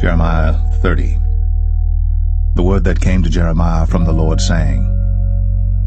Jeremiah 30 The word that came to Jeremiah from the Lord, saying,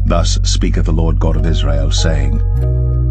Thus speaketh the Lord God of Israel, saying,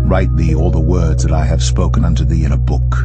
Write thee all the words that I have spoken unto thee in a book.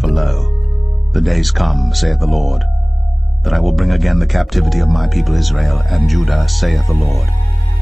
For lo, the days come, saith the Lord, that I will bring again the captivity of my people Israel and Judah, saith the Lord,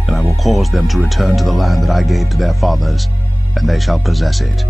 and I will cause them to return to the land that I gave to their fathers, and they shall possess it.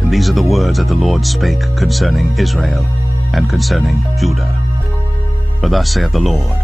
And these are the words that the Lord spake concerning Israel and concerning Judah. For thus saith the Lord,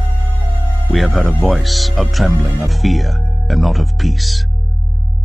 We have heard a voice of trembling, of fear, and not of peace.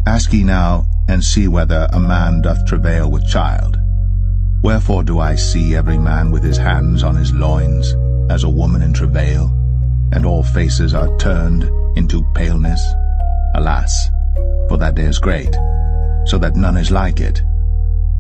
Ask ye now, and see whether a man doth travail with child. Wherefore do I see every man with his hands on his loins, as a woman in travail, and all faces are turned into paleness? Alas, for that day is great, so that none is like it.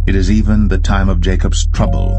It is even the time of Jacob's trouble,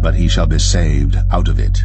but he shall be saved out of it.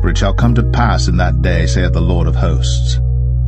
For it shall come to pass in that day, saith the Lord of hosts,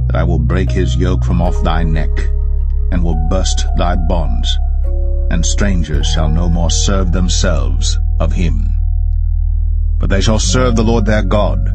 that I will break his yoke from off thy neck, and will burst thy bonds, and strangers shall no more serve themselves of him. But they shall serve the Lord their God,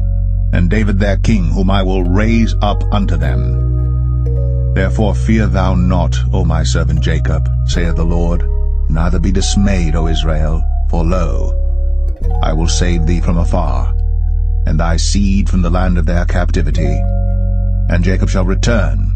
and David their king, whom I will raise up unto them. Therefore fear thou not, O my servant Jacob, saith the Lord, neither be dismayed, O Israel, for lo, I will save thee from afar, and thy seed from the land of their captivity. And Jacob shall return,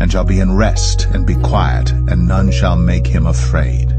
and shall be in rest, and be quiet, and none shall make him afraid.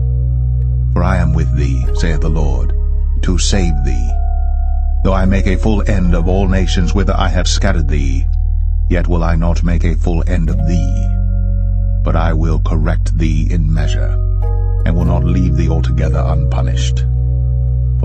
For I am with thee, saith the Lord, to save thee. Though I make a full end of all nations whither I have scattered thee, yet will I not make a full end of thee. But I will correct thee in measure, and will not leave thee altogether unpunished.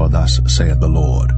For thus saith the Lord,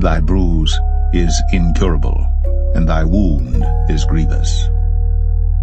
Thy bruise is incurable, and thy wound is grievous.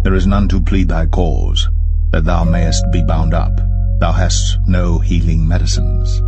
There is none to plead thy cause, that thou mayest be bound up. Thou hast no healing medicines.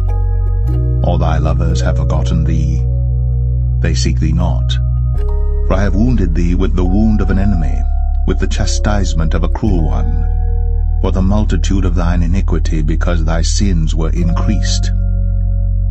All thy lovers have forgotten thee. They seek thee not. For I have wounded thee with the wound of an enemy, with the chastisement of a cruel one, for the multitude of thine iniquity, because thy sins were increased.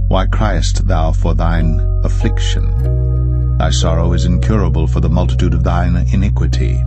Why criest thou for thine affliction? Thy sorrow is incurable for the multitude of thine iniquity,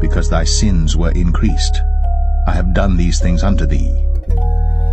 because thy sins were increased. I have done these things unto thee.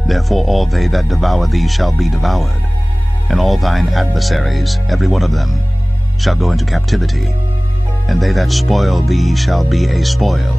Therefore all they that devour thee shall be devoured, and all thine adversaries, every one of them, shall go into captivity. And they that spoil thee shall be a spoil,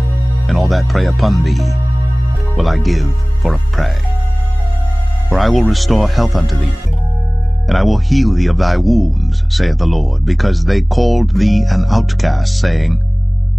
and all that prey upon thee will I give for a prey. For I will restore health unto thee, and I will heal thee of thy wounds, saith the Lord, because they called thee an outcast, saying,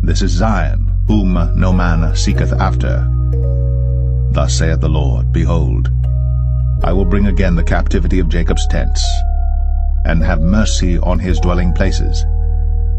This is Zion, whom no man seeketh after. Thus saith the Lord, Behold, I will bring again the captivity of Jacob's tents, and have mercy on his dwelling places.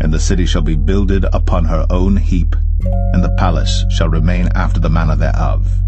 And the city shall be builded upon her own heap, and the palace shall remain after the manner thereof.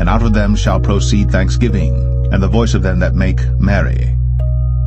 And out of them shall proceed thanksgiving, and the voice of them that make merry.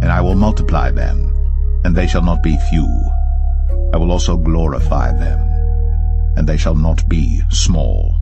And I will multiply them, and they shall not be few. I will also glorify them, and they shall not be small.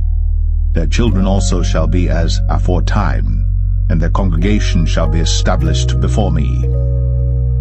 Their children also shall be as aforetime, and their congregation shall be established before me.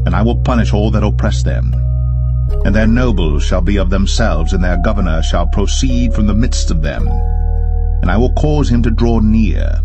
And I will punish all that oppress them. And their nobles shall be of themselves, and their governor shall proceed from the midst of them and I will cause him to draw near,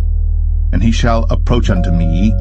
and he shall approach unto me.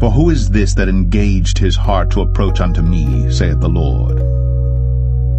For who is this that engaged his heart to approach unto me, saith the Lord?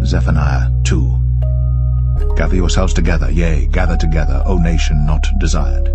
Zephaniah 2 Gather yourselves together, yea, gather together, O nation not desired.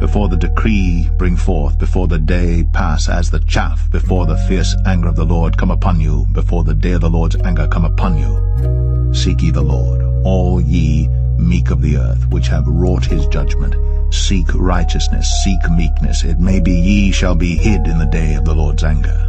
Before the decree bring forth, before the day pass as the chaff, before the fierce anger of the Lord come upon you, before the day of the Lord's anger come upon you. Seek ye the Lord, all ye meek of the earth, which have wrought his judgment. Seek righteousness, seek meekness. It may be ye shall be hid in the day of the Lord's anger.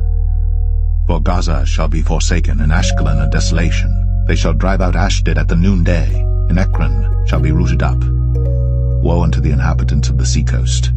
For Gaza shall be forsaken, and Ashkelon a desolation. They shall drive out Ashdod at the noonday, and Ekron shall be rooted up. Woe unto the inhabitants of the seacoast,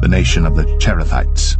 the nation of the Cherethites.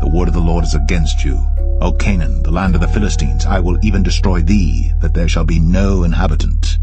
The word of the Lord is against you. O Canaan, the land of the Philistines, I will even destroy thee, that there shall be no inhabitant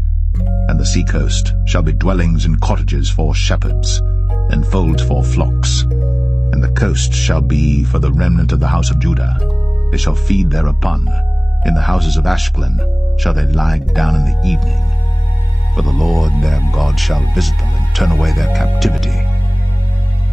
and the seacoast shall be dwellings and cottages for shepherds, and folds for flocks. And the coast shall be for the remnant of the house of Judah. They shall feed thereupon. In the houses of Ashkelon shall they lie down in the evening. For the Lord their God shall visit them and turn away their captivity.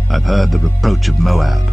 I've heard the reproach of Moab,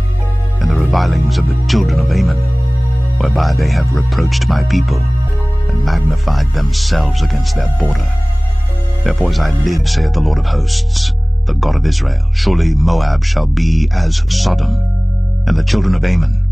and the revilings of the children of Ammon, whereby they have reproached my people, and magnified themselves against their border. Therefore as I live, saith the Lord of hosts, the God of Israel, surely Moab shall be as Sodom, and the children of Ammon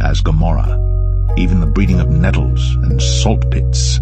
as Gomorrah, even the breeding of nettles and salt pits,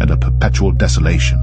and a perpetual desolation.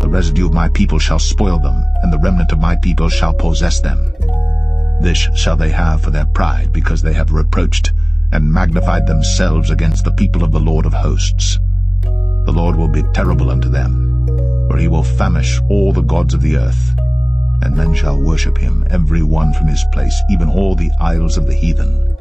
The residue of my people shall spoil them, and the remnant of my people shall possess them. This shall they have for their pride, because they have reproached and magnified themselves against the people of the Lord of hosts. The Lord will be terrible unto them, for he will famish all the gods of the earth, and men shall worship him, every one from his place, even all the isles of the heathen.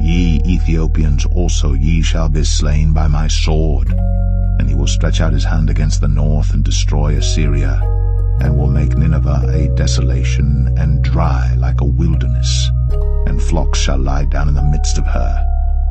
Ye Ethiopians also, ye shall be slain by my sword. And he will stretch out his hand against the north and destroy Assyria, and will make Nineveh a desolation and dry like a wilderness, and flocks shall lie down in the midst of her.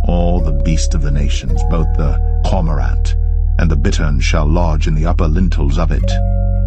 All the beasts of the nations, both the cormorant and the bittern shall lodge in the upper lintels of it.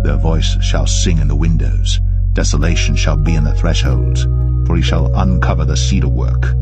Their voice shall sing in the windows, desolation shall be in the thresholds, for he shall uncover the cedar work.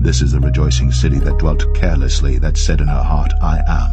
This is the rejoicing city that dwelt carelessly, that said in her heart, I am,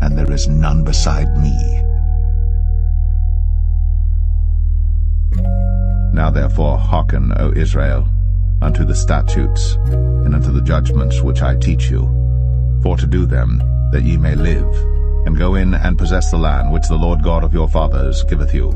and there is none beside me. Now therefore hearken, O Israel, unto the statutes, and unto the judgments which I teach you, for to do them, that ye may live, and go in and possess the land which the Lord God of your fathers giveth you.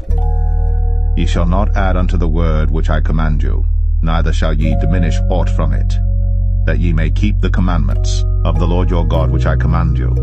Ye shall not add unto the word which I command you, neither shall ye diminish aught from it, that ye may keep the commandments of the Lord your God which I command you.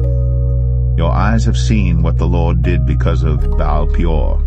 Your eyes have seen what the Lord did because of Baal Peor.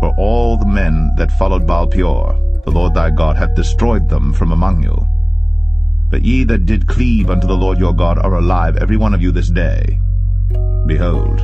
For all the men that followed Baal Peor, the Lord thy God hath destroyed them from among you. But ye that did cleave unto the Lord your God are alive, every one of you this day. Behold,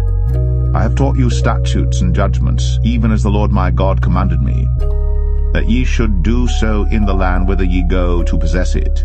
I have taught you statutes and judgments, even as the Lord my God commanded me, that ye should do so in the land whither ye go to possess it.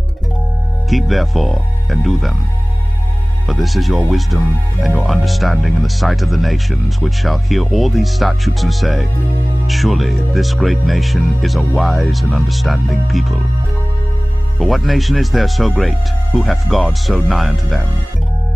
Keep therefore, and do them. For this is your wisdom and your understanding in the sight of the nations, which shall hear all these statutes and say, Surely this great nation is a wise and understanding people. For what nation is there so great, who hath God so nigh unto them,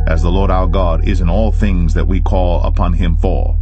as the Lord our God is in all things that we call upon him for?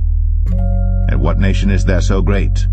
And what nation is there so great,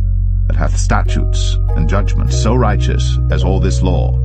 that hath statutes and judgments so righteous as all this law?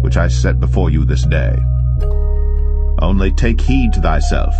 which I set before you this day. Only take heed to thyself,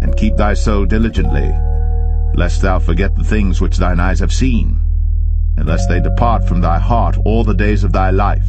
and keep thy soul diligently, lest thou forget the things which thine eyes have seen, and lest they depart from thy heart all the days of thy life.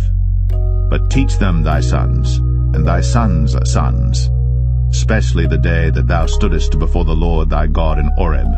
But teach them thy sons, and thy sons' sons, especially the day that thou stoodest before the Lord thy God in Horeb,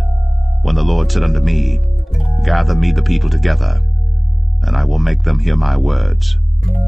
when the Lord said unto me, Gather me the people together, and I will make them hear my words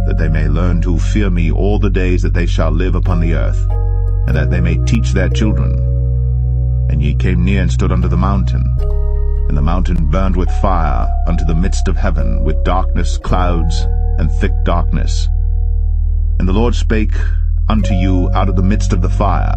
that they may learn to fear me all the days that they shall live upon the earth, and that they may teach their children. And ye came near and stood under the mountain, and the mountain burned with fire unto the midst of heaven, with darkness, clouds, and thick darkness. And the Lord spake unto you out of the midst of the fire.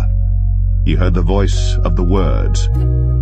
Ye heard the voice of the words,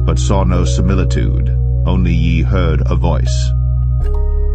but saw no similitude, only ye heard a voice.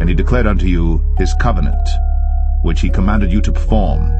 And he declared unto you his covenant, which he commanded you to perform,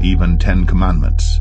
even ten commandments,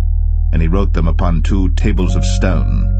and he wrote them upon two tables of stone.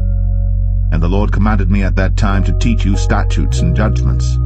And the Lord commanded me at that time to teach you statutes and judgments,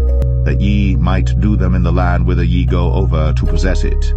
that ye might do them in the land whither ye go over to possess it.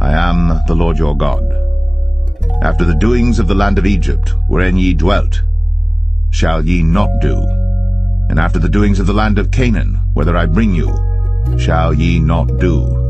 I am the Lord your God. After the doings of the land of Egypt, wherein ye dwelt, shall ye not do, and after the doings of the land of Canaan, whither I bring you, shall ye not do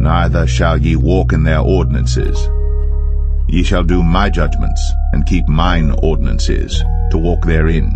neither shall ye walk in their ordinances. Ye shall do my judgments, and keep mine ordinances, to walk therein.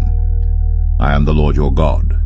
I am the Lord your God.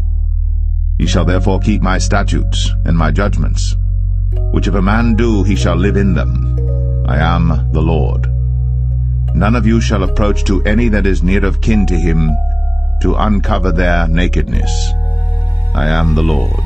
Ye shall therefore keep my statutes and my judgments, which if a man do, he shall live in them. I am the Lord. None of you shall approach to any that is near of kin to him, to uncover their nakedness. I am the Lord.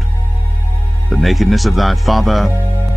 The nakedness of thy father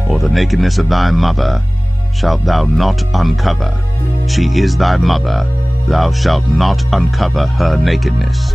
or the nakedness of thy mother, shalt thou not uncover. She is thy mother, thou shalt not uncover her nakedness.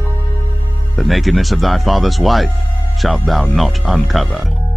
The nakedness of thy father's wife shalt thou not uncover.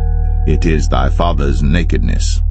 It is thy father's nakedness.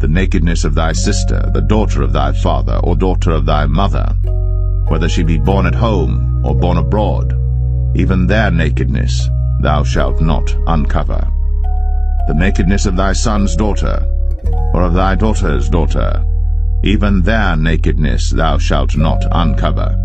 The nakedness of thy sister, the daughter of thy father, or daughter of thy mother, whether she be born at home or born abroad, even their nakedness thou shalt not uncover. The nakedness of thy son's daughter, or of thy daughter's daughter, even their nakedness thou shalt not uncover.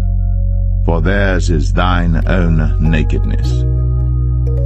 For theirs is thine own nakedness.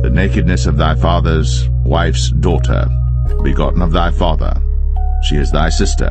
The nakedness of thy father's wife's daughter, begotten of thy father, she is thy sister.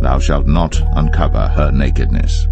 Thou shalt not uncover her nakedness.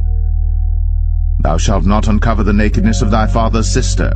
Thou shalt not uncover the nakedness of thy father's sister.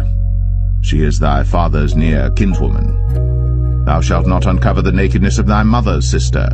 She is thy father's near kinswoman. Thou shalt not uncover the nakedness of thy mother's sister,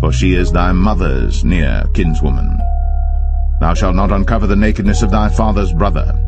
for she is thy mother's near kinswoman. Thou shalt not uncover the nakedness of thy father's brother.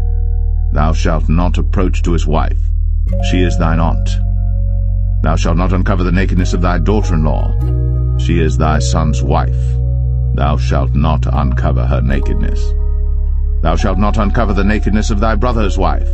Thou shalt not approach to his wife. She is thine aunt. Thou shalt not uncover the nakedness of thy daughter-in-law. She is thy son's wife. Thou shalt not uncover her nakedness. Thou shalt not uncover the nakedness of thy brother's wife.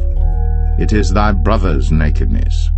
It is thy brother's nakedness.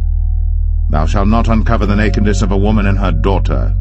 Thou shalt not uncover the nakedness of a woman and her daughter,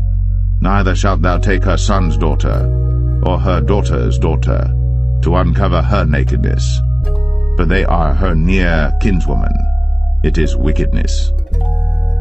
neither shalt thou take her son's daughter, or her daughter's daughter, to uncover her nakedness. For they are her near kinswoman. It is wickedness.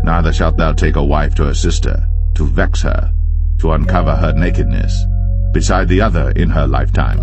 Neither shalt thou take a wife to her sister, to vex her, to uncover her nakedness, beside the other in her lifetime.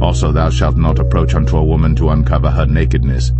Also thou shalt not approach unto a woman to uncover her nakedness,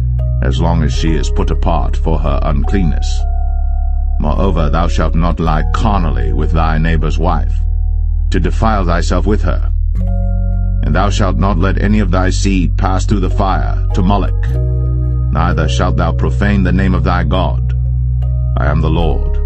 as long as she is put apart for her uncleanness. Moreover, thou shalt not lie carnally with thy neighbor's wife, to defile thyself with her. And thou shalt not let any of thy seed pass through the fire to Moloch, neither shalt thou profane the name of thy God. I am the Lord.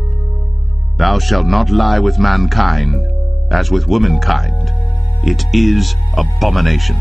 Thou shalt not lie with mankind, as with womankind, it is abomination.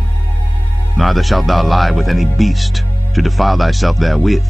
Neither shalt thou lie with any beast, to defile thyself therewith.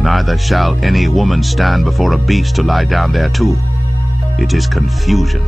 Neither shall any woman stand before a beast to lie down thereto. It is confusion.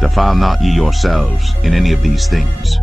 Defile not ye yourselves in any of these things.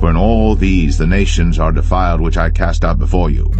For in all these the nations are defiled which I cast out before you,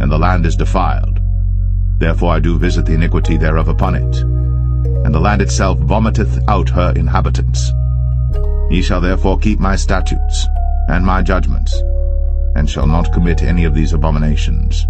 and the land is defiled. Therefore I do visit the iniquity thereof upon it. And the land itself vomiteth out her inhabitants. Ye shall therefore keep my statutes and my judgments, and shall not commit any of these abominations,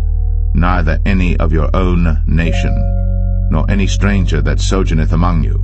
neither any of your own nation, nor any stranger that sojourneth among you.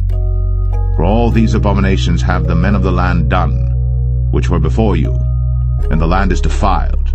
For all these abominations have the men of the land done, which were before you, and the land is defiled,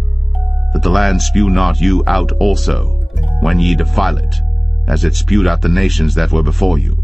that the land spew not you out also, when ye defile it, as it spewed out the nations that were before you.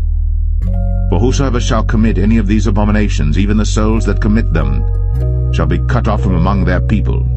For whosoever shall commit any of these abominations, even the souls that commit them, shall be cut off from among their people.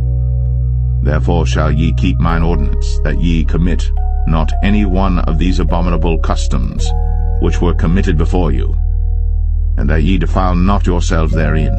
Therefore shall ye keep mine ordinance, that ye commit not any one of these abominable customs, which were committed before you, and that ye defile not yourselves therein.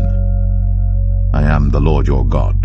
I am the Lord your God.